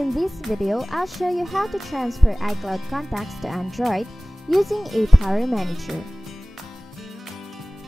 In this video, I'll show you how to transfer iCloud contacts to Android using ApowerManager.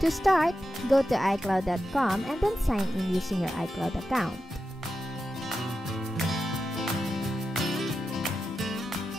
To start, go to iCloud.com and then sign in using your iCloud account.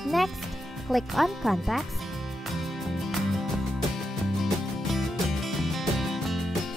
Next, click on Contacts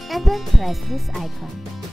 and then press this icon.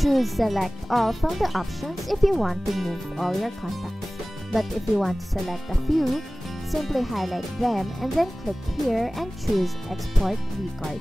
Choose Select All from the options if you want to move all your contacts. But if you want to select a few, simply highlight them and then click here and choose Export Vcard.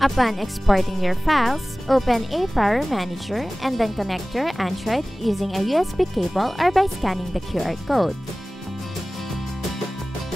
Upon exporting your files, open ApowerManager and then connect your Android using a USB cable or by scanning the QR code.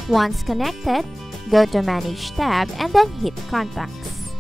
Once connected, go to Manage tab and then hit Contacts.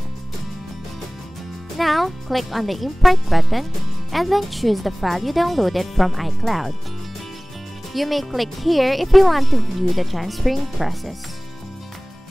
Now, click on the Import button and then choose the file you downloaded from iCloud. You may click here if you want to view the transferring process.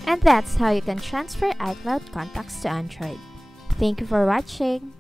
And that's how you can transfer iCloud contacts to Android. Thank you for watching.